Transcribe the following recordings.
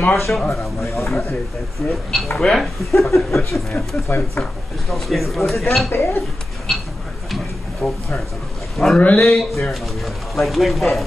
Marshall? All right, I'm right. That's it. That's it. Where? Fucking glitching, man. Plain and simple. Was it that bad? Both turns. All ready? Staring over here. Like with that?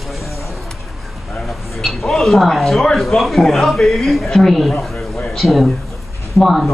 I don't know if I'm gonna Oh, look at George bumping it up, baby. three, right away. two, one.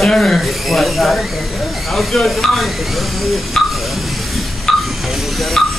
Turner. What? Ah! Oh, that was good. Come on.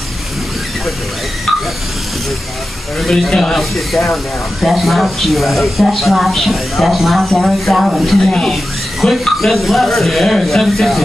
Everybody's counting. Sit down now. Best lap Giro. Best lap, best lap Eric Valentino. Quick, best left here. 760.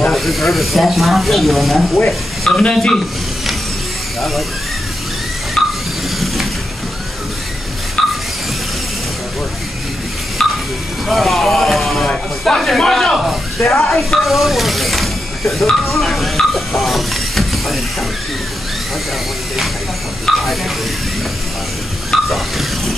Best lap Giro. Quick. 719. Watch it, Marshall! Say, um, I ain't that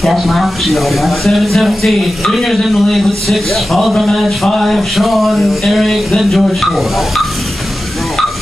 Best lap 717. Juniors in the lead with six, followed by Maj five. Sean, Eric, then George four.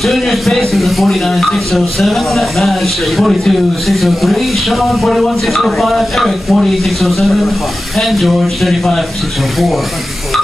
Juniors is a 49.607, Maj 42.603, Sean 41.605, Eric 48.607, and George 35.604.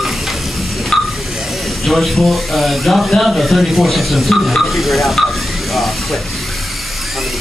George full, uh, dropped down to 34.602 now. Figure it out. Uh, quick. How many quick?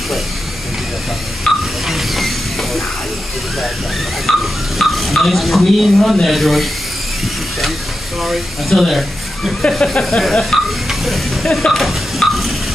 Nice clean run there, George. Sorry. I'm still there.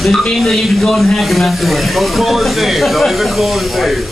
Didn't mean that you could go and hack him afterwards. Don't call his name. Don't even call his name.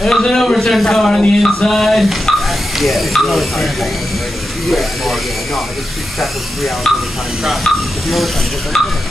There's an overturned car on the inside. Yeah. Yeah, no, I just keep track of three hours every time.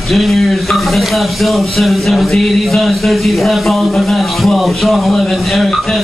Junior's got the best lap still of 717. He's on his 13th lap, followed by Maj 12. Sean 11, Eric 10,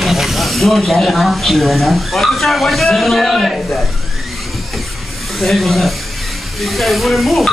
George Best 10. lap Giro. Watch the track. Watch the Seven track. eleven. That. What the heck was that? These guys wouldn't move.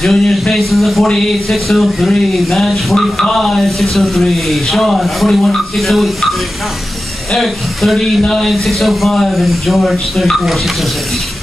Junior's pace is a 48.603. Maj 45.603. Sean 41.608. Eric 39.605. And George 34.606.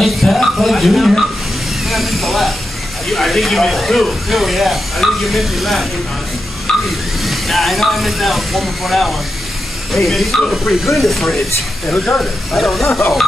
Nice pass by Junior. You, I think you missed two. Two, yeah. I think you missed your last. Yeah, I know I missed that one before that one. Hey, he's looking pretty good in the fridge. Yeah, who does it? I don't know.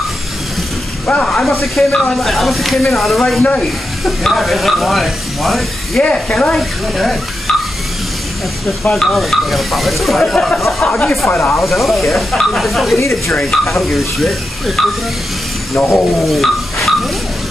Wow, I must have came in on I must have came in on the right night. Want it? Want it? Yeah, can I? That's five dollars. That's all right. I'll give you five dollars. I don't care. You need a drink. I don't give a shit. No.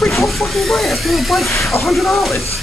Wait, what fucking way? I'm gonna buy a hundred dollars.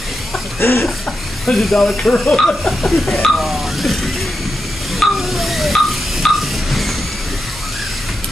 Hundred dollar curl.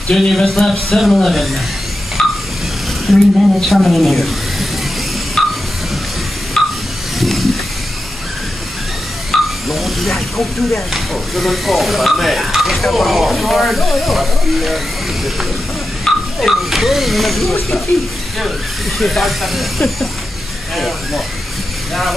Junior best lap 711. Three minutes remaining. Don't do that. Don't do that.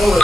Oh,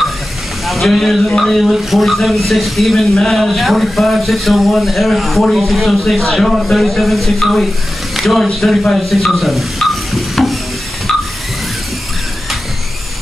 Juniors in the lead with 47.6 even, Maj 45.601, Eric 40.606, Sean 37.608, George 35.607.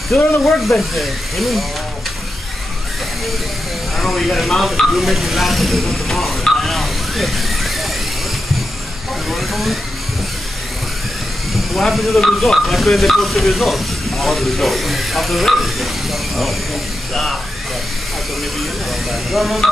Do it on the workbench uh, there. Don't know where you got it mounted. You missed your last one. This one tomorrow. I know. What happened to the results? Why couldn't they post the results? All the results. After the race? Oh. Ah. I thought maybe you know. No, no,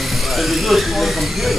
no. The computer,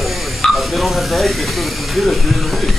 they don't have the access to the computer during the week.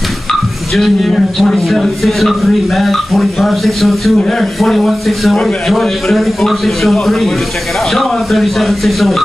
Junior 47.603, Maj 45.602, Eric 41.608, George 34.603, Sean 37.608.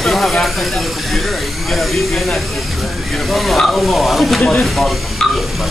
You don't have access to the computer? You can get a VPN access to the computer. I don't know. I don't know much about the computer, but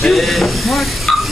they,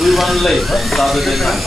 we run late Saturday night.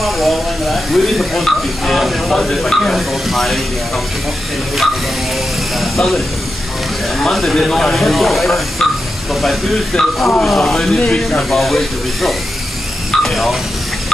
We did supposed to be there Sunday, but you know, time Saturday. And Monday they don't have results. So by Tuesday, school is already thinking about where the results. You know,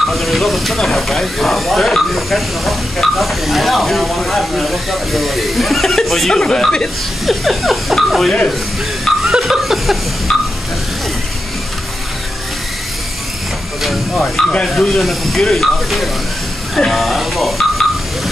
But the result is still not bad. Third, we were catching them up, catching. I know. What happened? I looked up and you're like, For you, man. For you. You guys do it on the computer, you know? Uh, I don't know.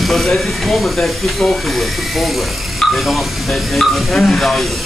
But at this moment, they have two software, two programs. They don't, they, they don't figure it out yet.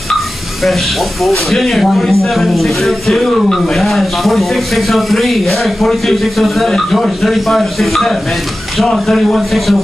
Fresh. One program. Junior, 47,602. Maj, 46,603. Eric, 42,607. George, 35,610. Sean, 31,605.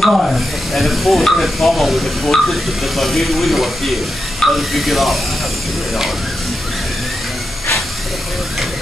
And the four is a problem with the four system. That's why we, we was here. Try to figure it out. You know.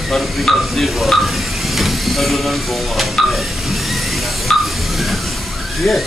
Try to figure out zero. Try to learn from, uh, yeah.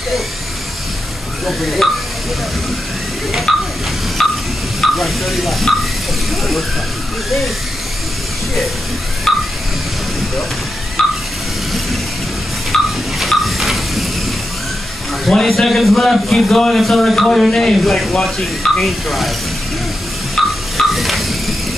Twenty seconds left. Keep going until I call your name. It's like watching paint dry.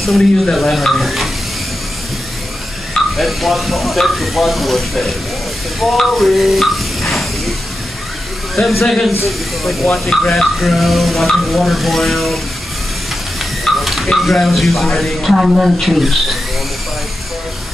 Somebody use that line right here. That's what, that's the part was saying. Boring. Ten seconds. Like watching grass grow, watching water boil. Dry was used already. Time limit reached.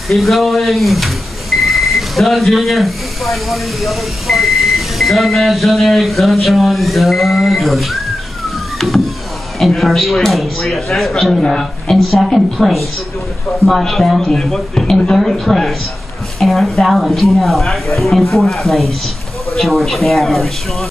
Keep going. Done, Junior. Done, Maj. Done, Eric. Done, Sean. Done, George. In first place, Junior. In second place, Maj Banting. In third place, Eric Valentino. In fourth place, George Barron.